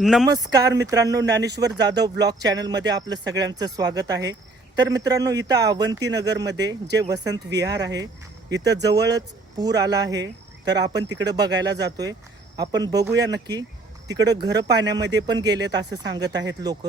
नमस्कार मित्रांनो ज्ञानेश्वर जाधव ब्लॉग चॅनलमध्ये आपलं सगळ्यांचं स्वागत आहे. तर मित्रांनो इथं अवंतीनगरमध्ये जे वसंत विहार आहे इथं जवळच पूर आला आहे. तर आपण तिकडं बघायला जातो आहे आपण बघूया नक्की तिकडं घरं पाण्यामध्ये पण गेलेत असं सांगत आहेत लोक.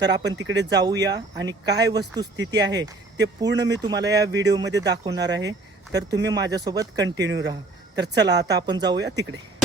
तर आपण तिकडे जाऊया आणि काय वस्तुस्थिती आहे ते पूर्ण मी तुम्हाला या व्हिडिओमध्ये दाखवणार आहे. तर तुम्ही माझ्यासोबत कंटिन्यू राहा. तर चला आता आपण जाऊया तिकडे.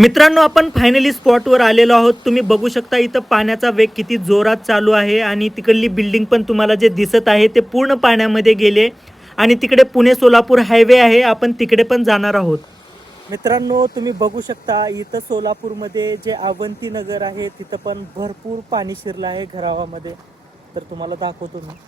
मित्रांनो आपण फायनली स्पॉटवर आलेलो आहोत. तुम्ही बघू शकता इथं पाण्याचा वेग किती जोरात चालू आहे आणि तिकडली बिल्डिंग पण तुम्हाला जे दिसत आहे ते पूर्ण पाण्यामध्ये गेले आणि तिकडे पुणे सोलापूर हायवे आहे. आपण तिकडे पण जाणार आहोत. मित्रांनो तुम्ही बघू शकता इथं सोलापूरमध्ये जे अवंती नगर आहे तिथं पण भरपूर पाणी शिरलं आहे घरावामध्ये. तर तुम्हाला दाखवतो मी.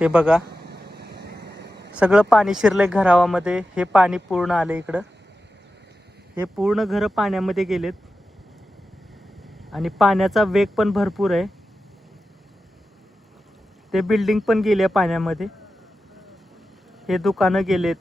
हे बघा. सगळं पाणी शिरलंय घरावामध्ये. हे पाणी पूर्ण आलं इकडं. हे पूर्ण घरं पाण्यामध्ये गेलेत. आणि पाण्याचा वेग पण भरपूर आहे. ते बिल्डिंग पण गेले पाण्यामध्ये. हे दुकानं गेलेत.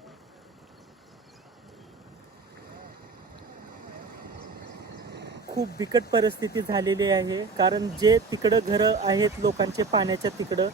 खूप बिकट परिस्थिती झालेली आहे. कारण जे तिकडं घरं आहेत लोकांचे पाण्याच्या तिकडं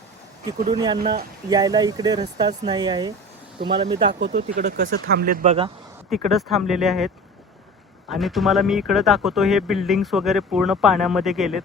तिकडून यांना यायला इकडे रस्ताच नाही आहे. तुम्हाला मी दाखवतो तिकडं कसं थांबलेत बघा. तिकडंच थांबलेले आहेत. आणि तुम्हाला मी इकडं दाखवतो हे बिल्डिंग्स वगैरे पूर्ण पाण्यामध्ये गेलेत.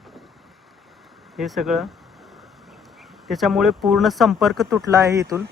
हे सगळं. त्याच्यामुळे पूर्ण संपर्क तुटला आहे इथून.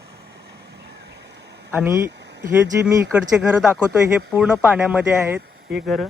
आणि हे जी मी इकडचे घरं दाखवतो हे पूर्ण पाण्यामध्ये आहेत हे घरं.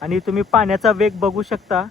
आणि तुम्ही पाण्याचा वेग बघू शकता.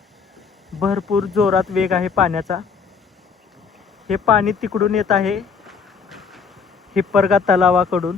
भरपूर जोरात वेग आहे पाण्याचा. हे पाणी तिकडून येत आहे. हिप्परगा तलावाकडून.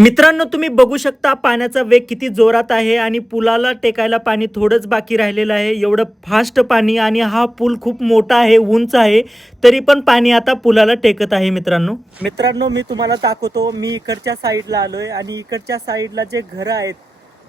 मित्रांनो तुम्ही बघू शकता पाण्याचा वेग किती जोरात आहे आणि पुलाला टेकायला पाणी थोडंच बाकी राहिलेलं आहे. एवढं फास्ट पाणी आणि हा पूल खूप मोठा आहे उंच आहे तरी पण पाणी आता पुलाला टेकत आहे मित्रांनो. मित्रांनो मी तुम्हाला दाखवतो मी इकडच्या साईडला आलोय आणि इकडच्या साईडला जे घरं आहेत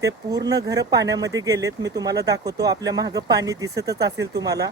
ते पूर्ण घरं पाण्यामध्ये गेलेत. मी तुम्हाला दाखवतो आपल्या मागं पाणी दिसतच असेल तुम्हाला.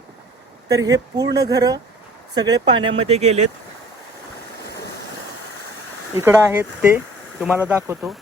तर हे पूर्ण घरं सगळे पाण्यामध्ये गेलेत. इकडं आहेत ते. तुम्हाला दाखवतो.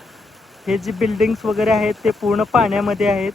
हे जी बिल्डिंग्स वगैरे आहेत ते पूर्ण पाण्यामध्ये आहेत.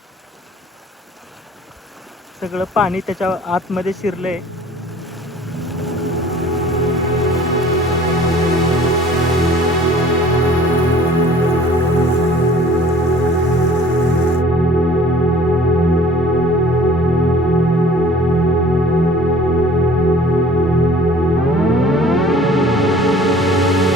सगळं पाणी त्याच्या आतमध्ये शिरलंय.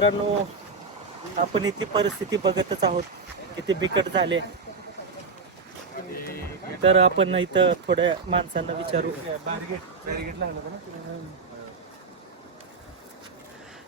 मित्रांनो आपण इथली परिस्थिती बघतच आहोत किती बिकट झाले. तर आपण इथं थोड्या माणसांना विचारू.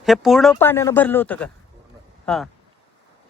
हे पूर्ण पाण्यानं भरलं होतं का? हा.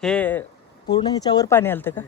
हे पूर्ण ह्याच्यावर पाणी आलं का?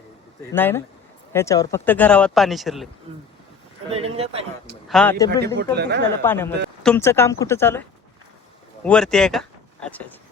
नाही ना? ह्याच्यावर फक्त घरावात पाणी शिरले हा ते बिल्डिंग पाण्यामध्ये. तुमचं काम कुठं चालू आहे? वरती आहे का? अच्छा अच्छा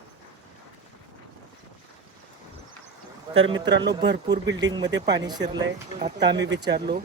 तर मित्रांनो भरपूर बिल्डिंगमध्ये पाणी शिरलंय. आता आम्ही विचारलो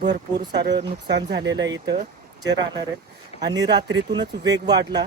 भरपूर सारं नुकसान झालेलं आहे इथं जे राहणार आहेत आणि रात्रीतूनच वेग वाढला.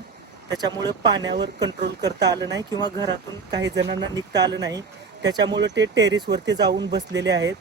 त्याच्यामुळे पाण्यावर कंट्रोल करता आलं नाही किंवा घरातून काही जणांना निघता आलं नाही. त्याच्यामुळे ते टेरिसवरती जाऊन बसलेले आहेत.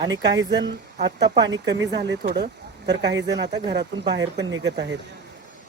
आणि काही जण आत्ता पाणी कमी झाले थोडं तर काही जण आता घरातून बाहेर पण निघत आहेत.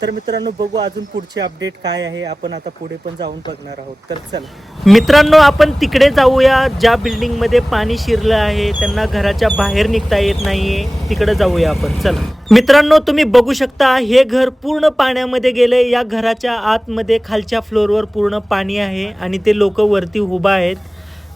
तर मित्रांनो बघू अजून पुढची अपडेट काय आहे. आपण आता पुढे पण जाऊन बघणार आहोत. तर चला. मित्रांनो आपण तिकडे जाऊया. ज्या बिल्डिंगमध्ये पाणी शिरलं आहे त्यांना घराच्या बाहेर निघता येत नाहीये. तिकडे जाऊया आपण. चला. मित्रांनो तुम्ही बघू शकता हे घर पूर्ण पाण्यामध्ये गेले या घराच्या आतमध्ये खालच्या फ्लोअरवर पूर्ण पाणी आहे आणि ते लोक वरती उभा आहेत.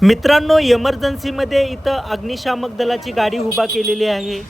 मित्रांनो इमर्जन्सीमध्ये इथं अग्निशामक दलाची गाडी उभा केलेली आहे.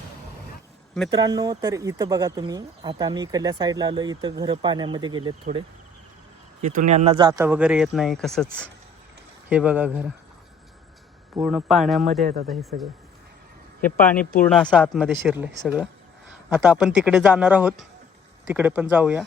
मित्रांनो तर इथं बघा तुम्ही. आता आम्ही इकडल्या साईडला आलो इथं घरं पाण्यामध्ये गेलेत थोडे. इथून यांना जाता वगैरे येत नाही कसंच. हे बघा घर. पूर्ण पाण्यामध्ये आहेत आता हे सगळं. हे पाणी पूर्ण असं आतमध्ये शिरलं सगळं. आता आपण तिकडे जाणार आहोत. तिकडे पण जाऊया.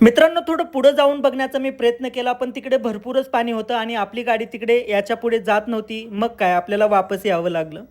मित्रांनो थोडं पुढं जाऊन बघण्याचा मी प्रयत्न केला पण तिकडे भरपूरच पाणी होतं आणि आपली गाडी तिकडे याच्यापुढे जात नव्हती. मग काय आपल्याला वापस यावं लागलं.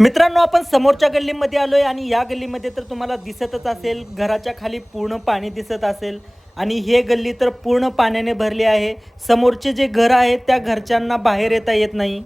मित्रांनो आपण समोरच्या गल्लीमध्ये आलोय आणि या गल्लीमध्ये तर तुम्हाला दिसतच असेल घराच्या खाली पूर्ण पाणी दिसत असेल. आणि हे गल्ली तर पूर्ण पाण्याने भरली आहे. समोरचे जे घर आहेत त्या घरच्यांना बाहेर येता येत नाही.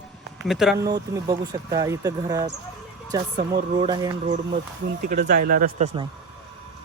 मित्रांनो तुम्ही बघू शकता इथं घराच्या समोर रोड आहे आणि रोडमधून तिकडे जायला रस्ताच नाही.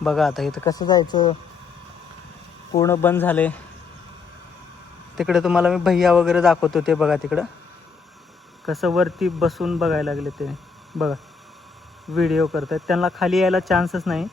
बघा आता इथं कसं जायचं? पूर्ण बंद झाले तिकडे तुम्हाला मी भैया वगैरे दाखवतो ते बघा तिकडं. कसं वरती बसून बघायला लागले ते. बघा व्हिडिओ करतात त्यांना खाली यायला चान्सच नाही.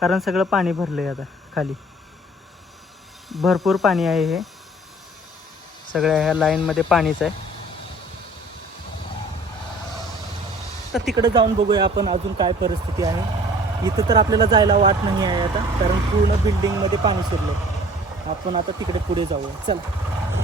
कारण सगळं पाणी भरलं आहे आता खाली. भरपूर पाणी आहे हे. सगळ्या ह्या लाईनमध्ये पाणीच आहे. तर तिकडे जाऊन बघूया आपण अजून काय परिस्थिती आहे. इथं तर आपल्याला जायला वाट नाही आहे आता कारण पूर्ण बिल्डिंगमध्ये पाणी शिरलं आपण आता तिकडे पुढे जाऊया. चल.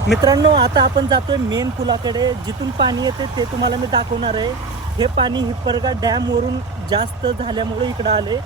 मित्रांनो आता आपण जातोय मेन पुलाकडे. जिथून पाणी येते ते तुम्हाला मी दाखवणार आहे. हे पाणी हिप्परगा डॅमवरून जास्त झाल्यामुळे इकडं आले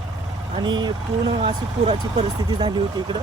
आणि पूर्ण अशी पुराची परिस्थिती झाली होती इकडं.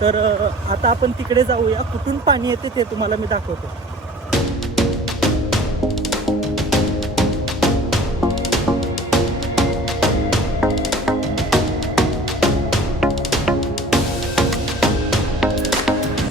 तर आता आपण तिकडे जाऊया. कुठून पाणी येते ते तुम्हाला मी दाखवतो.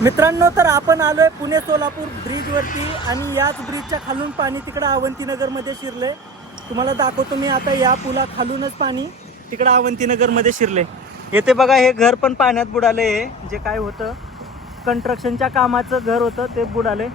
मित्रांनो तर आपण आलोय पुणे सोलापूर ब्रिजवरती आणि याच ब्रिजच्या खालून पाणी तिकडं अवंतीनगरमध्ये शिरले तुम्हाला दाखवतो मी आता या पुला खालूनच पाणी तिकडं अवंतीनगरमध्ये शिरले येथे बघा हे घर पण पाण्यात बुडाले हे जे काय होतं कन्स्ट्रक्शनच्या कामाचं घर होतं ते बुडाले.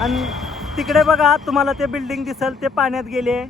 आणि तिकडे बघा तुम्हाला ते बिल्डिंग दिसल ते पाण्यात गेले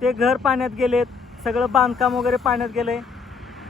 ते घर पाण्यात गेलेत सगळं बांधकाम वगैरे पाण्यात गेले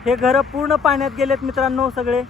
हे घरं पूर्ण पाण्यात गेलेत मित्रांनो सगळे.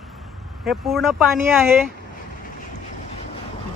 हे पूर्ण पाणी आहे.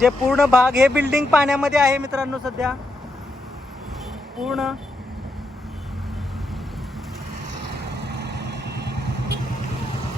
जे पूर्ण भाग हे बिल्डिंग पाण्यामध्ये आहे मित्रांनो सध्या. पूर्ण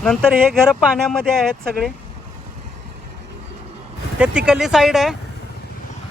नंतर हे घर पाण्यामध्ये आहेत सगळे. ते तिकडली साईड आहे.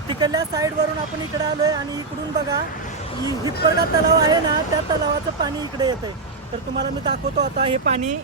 तिकडल्या साईड वरून आपण इकडे आलोय आणि इकडून बघा ही तलाव आहे ना त्या तलावाचं पाणी इकडे येतंय. तर तुम्हाला मी दाखवतो आता हे पाणी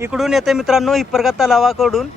इकडून येते मित्रांनो हिप्परगा तलावाकडून.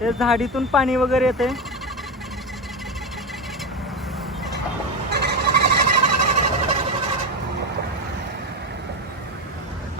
हे झाडीतून पाणी वगैरे येते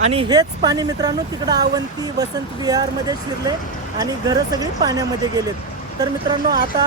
आणि हेच पाणी मित्रांनो तिकडं अवंती वसंत विहारमध्ये शिरले आणि घरं सगळी पाण्यामध्ये गेलेत. तर मित्रांनो आता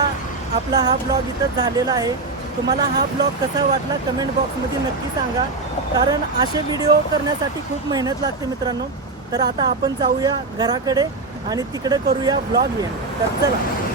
आपला हा ब्लॉग इथं झालेला आहे. तुम्हाला हा ब्लॉग कसा वाटला कमेंट बॉक्समध्ये नक्की सांगा. कारण असे व्हिडिओ करण्यासाठी खूप मेहनत लागते मित्रांनो. तर आता आपण जाऊया घराकडे आणि तिकडे करूया ब्लॉग येण. तर चला.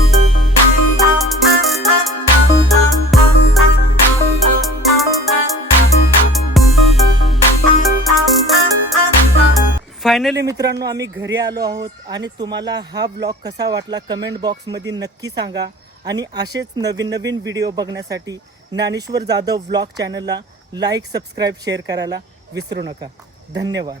फायनली मित्रांनो आम्ही घरी आलो आहोत आणि तुम्हाला हा ब्लॉग कसा वाटला कमेंट बॉक्समध्ये नक्की सांगा. आणि असेच नवीन नवीन व्हिडिओ बघण्यासाठी ज्ञानेश्वर जाधव ब्लॉग चॅनलला लाईक सबस्क्राईब शेअर करायला विसरू नका. धन्यवाद.